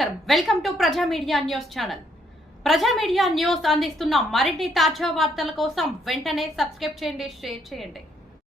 నమస్కారం. Welcome to Praja media news channel. Praja media news అందిస్తున్న మరిన్ని తాజా వార్తల కోసం వెంటనే సబ్స్క్రైబ్ చేయండి షేర్ చేయండి.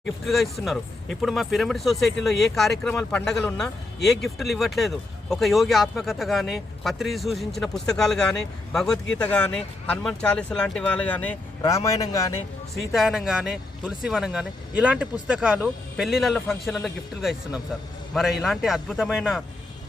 గిఫ్ట్గా ఇస్తున్నారు. ఇప్పుడు మా పిరమిడ్ సొసైటీలో ఏ కార్యక్రమాలు పండగలు ఉన్నా ఏ గిఫ్ట్లు ఇవ్వట్లేదు. ఒక యోగి ఆత్మకథ కానీ పత్రిక సూచించిన పుస్తకాలు కానీ భగవద్గీత కానీ హనుమాన్ చాలీస లాంటి వాళ్ళు కానీ రామాయణం కానీ సీతాయనం కానీ తులసివనం కానీ ఇలాంటి పుస్తకాలు పెళ్ళిళ్ళ ఫంక్షన్లలో గిఫ్ట్లుగా ఇస్తున్నాం సార్. మరి ఇలాంటి అద్భుతమైన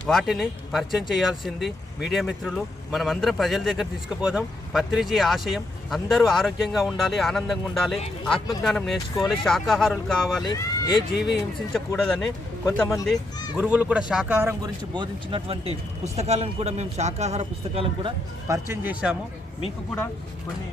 వాటిని పరిచయం చేయాల్సింది మీడియా మిత్రులు. మనం అందరం ప్రజల దగ్గర తీసుకుపోదాం. పత్రిజీ ఆశయం అందరూ ఆరోగ్యంగా ఉండాలి ఆనందంగా ఉండాలి ఆత్మజ్ఞానం నేర్చుకోవాలి శాకాహారులు కావాలి. ఏ జీవి హింసించకూడదని కొంతమంది గురువులు కూడా శాకాహారం గురించి బోధించినటువంటి పుస్తకాలను కూడా మేము శాకాహార పుస్తకాలను కూడా పరిచయం చేశాము. మీకు కూడా కొన్ని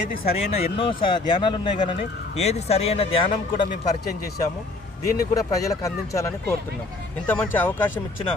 ఏది సరైన ఎన్నో ధ్యానాలు ఉన్నాయి కానీ ఏది సరైన ధ్యానం కూడా మేము పరిచయం చేశాము. దీన్ని కూడా ప్రజలకు అందించాలని కోరుతున్నాం. ఇంత మంచి అవకాశం ఇచ్చిన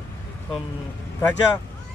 ప్రజా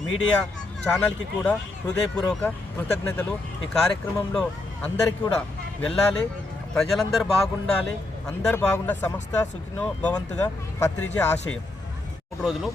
మీడియా ఛానల్కి కూడా హృదయపూర్వక కృతజ్ఞతలు. ఈ కార్యక్రమంలో అందరికీ కూడా వెళ్ళాలి. ప్రజలందరూ బాగుండాలి. అందరు బాగుండాలి సమస్త సుఖినో భవంతుగా పత్రిజీ ఆశయం. మూడు రోజులు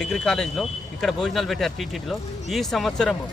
డిగ్రీ కాలేజ్లో ఇక్కడ భోజనాలు పెట్టారు టీటీడీలో. ఈ సంవత్సరము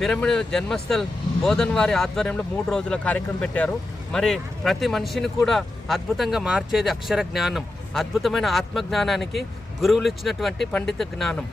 పిరమిడ్ జన్మస్థల్ బోధన్ వారి ఆధ్వర్యంలో మూడు రోజుల కార్యక్రమం పెట్టారు. మరి ప్రతి మనిషిని కూడా అద్భుతంగా మార్చేది అక్షర జ్ఞానం అద్భుతమైన ఆత్మజ్ఞానానికి గురువులు ఇచ్చినటువంటి పండిత జ్ఞానం.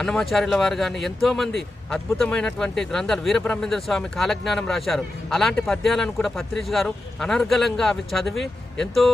అన్నమాచార్యుల వారు కానీ ఎంతోమంది అద్భుతమైనటువంటి గ్రంథాలు వీరబ్రహ్మేంద్ర స్వామి కాలజ్ఞానం రాశారు. అలాంటి పద్యాలను కూడా పత్రిజ్ గారు అనర్గళంగా అవి చదివి ఎంతో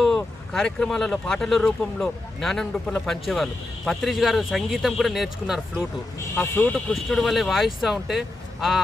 కార్యక్రమాలలో పాటల రూపంలో జ్ఞానం రూపంలో పంచేవాళ్ళు. పత్రిజ్ గారు సంగీతం కూడా నేర్చుకున్నారు ఫ్లూటు. ఆ ఫ్లూటు కృష్ణుడి వల్లే వాయిస్తూ ఉంటే ఆ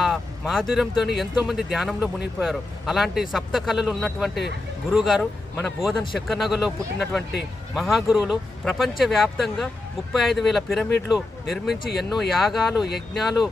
మాధుర్యంతో ఎంతోమంది ధ్యానంలో మునిగిపోయారు. అలాంటి సప్త కళలు ఉన్నటువంటి గురువుగారు మన బోధన్ శక్కనగర్లో పుట్టినటువంటి మహాగురువులు ప్రపంచవ్యాప్తంగా ముప్పై ఐదు వేల పిరమిడ్లు నిర్మించి ఎన్నో యాగాలు యజ్ఞాలు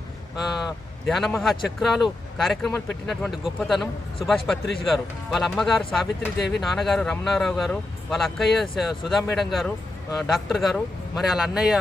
ధ్యాన చక్రాలు కార్యక్రమాలు పెట్టినటువంటి గొప్పతనం సుభాష్ పత్రిజ్ గారు. వాళ్ళ అమ్మగారు సావిత్రిదేవి నాన్నగారు రమణారావు గారు వాళ్ళ అక్కయ్య సుధా మేడం గారు డాక్టర్ గారు మరి వాళ్ళ అన్నయ్య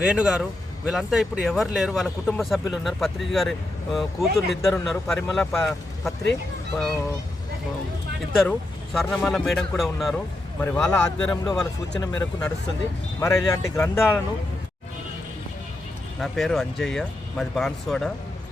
వేణు గారు వీళ్ళంతా ఇప్పుడు ఎవరు లేరు. వాళ్ళ కుటుంబ సభ్యులు ఉన్నారు. పత్రిజ్ గారి కూతుర్లు ఇద్దరు ఉన్నారు. పరిమళ ప పత్రి ఇద్దరు స్వర్ణమాల మేడం కూడా ఉన్నారు. మరి వాళ్ళ ఆధ్వర్యంలో వాళ్ళ సూచన మేరకు నడుస్తుంది. మరి ఇలాంటి గ్రంథాలను నా పేరు అంజయ్య మాది బాన్స్వాడ.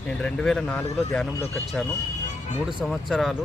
నేను రెండు వేల నాలుగులో ధ్యానంలోకి వచ్చాను. మూడు సంవత్సరాలు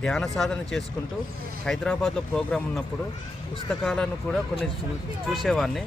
ధ్యాన సాధన చేసుకుంటూ హైదరాబాద్లో ప్రోగ్రాం ఉన్నప్పుడు పుస్తకాలను కూడా కొన్ని చూ చూసేవాడిని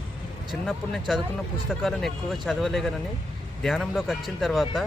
చిన్నప్పుడు నేను చదువుకున్న పుస్తకాలను ఎక్కువగా చదవలేగనని ధ్యానంలోకి వచ్చిన తర్వాత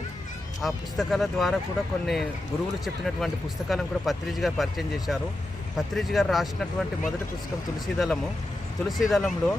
ఆ పుస్తకాల ద్వారా కూడా కొన్ని గురువులు చెప్పినటువంటి పుస్తకాలను కూడా పత్రిజ్ గారు పరిచయం చేశారు. పత్రిజ్ గారు రాసినటువంటి మొదటి పుస్తకం తులసీదళము. తులసీదళంలో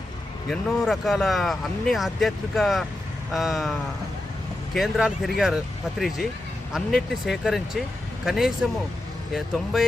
ఎన్నో రకాల అన్ని ఆధ్యాత్మిక కేంద్రాలు తిరిగారు పత్రిజీ. అన్నిటిని సేకరించి కనీసము తొంభై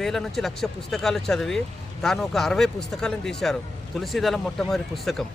వేల నుంచి లక్ష పుస్తకాలు చదివి తాను ఒక అరవై పుస్తకాలను తీశారు. తులసీదళం మొట్టమొదటి పుస్తకం.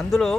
అందులో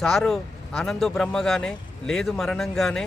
సారు ఆనందో బ్రహ్మ కానీ లేదు మరణం కానీ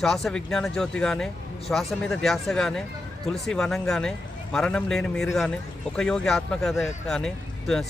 శ్వాస విజ్ఞాన జ్యోతి కానీ శ్వాస మీద ధ్యాస కానీ తులసి వనం కానీ మరణం లేని మీరు కానీ ఒక యోగి ఆత్మకథ కానీ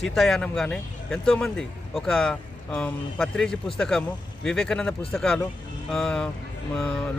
సీతాయానం కానీ ఎంతోమంది ఒక పత్రిజీ పుస్తకము వివేకానంద పుస్తకాలు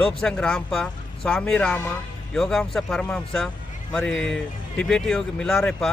లోప్సంగ్ రాంప స్వామి రామ యోగాంశ పరమాంస మరి టిబెట్ యోగి మిలారెప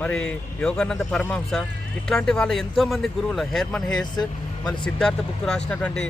మరి యోగానంద పరమాంస ఇట్లాంటి వాళ్ళ ఎంతోమంది గురువులు హెర్మన్ హేస్ మళ్ళీ సిద్ధార్థ బుక్ రాసినటువంటి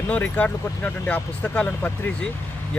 ఎన్నో రికార్డులు కొట్టినటువంటి ఆ పుస్తకాలను పత్రిజీ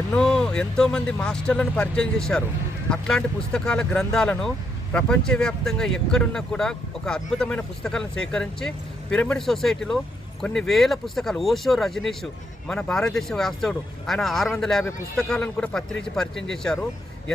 ఎన్నో ఎంతోమంది మాస్టర్లను పరిచయం చేశారు. అట్లాంటి పుస్తకాల గ్రంథాలను ప్రపంచవ్యాప్తంగా ఎక్కడున్నా కూడా ఒక అద్భుతమైన పుస్తకాలను సేకరించి పిరమిడ్ సొసైటీలో కొన్ని వేల పుస్తకాలు ఓషో రజనీష్ మన భారతదేశ వాస్తవుడు ఆయన ఆరు వందల యాభై పుస్తకాలను కూడా పత్రించి పరిచయం చేశారు.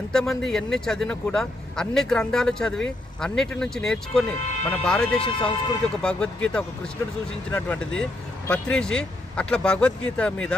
ఎంతమంది ఎన్ని చదివినా కూడా అన్ని గ్రంథాలు చదివి అన్నిటి నుంచి నేర్చుకొని మన భారతదేశ సంస్కృతి ఒక భగవద్గీత ఒక కృష్ణుడు సూచించినటువంటిది. పత్రిజీ అట్లా భగవద్గీత మీద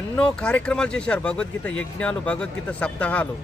ఎన్నో కార్యక్రమాలు చేశారు. భగవద్గీత యజ్ఞాలు భగవద్గీత సప్తాహాలు.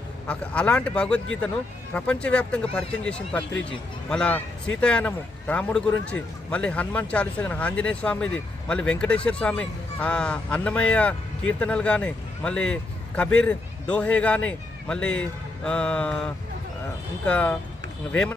అలాంటి భగవద్గీతను ప్రపంచవ్యాప్తంగా పరిచయం చేసిన పత్రిజీ మళ్ళా సీతాయానము రాముడు గురించి మళ్ళీ హనుమాన్ చాలీస ఆంజనేయ స్వామిది మళ్ళీ వెంకటేశ్వర స్వామి అన్నమయ్య కీర్తనలు కానీ మళ్ళీ కబీర్ దోహే కానీ మళ్ళీ ఇంకా వేమ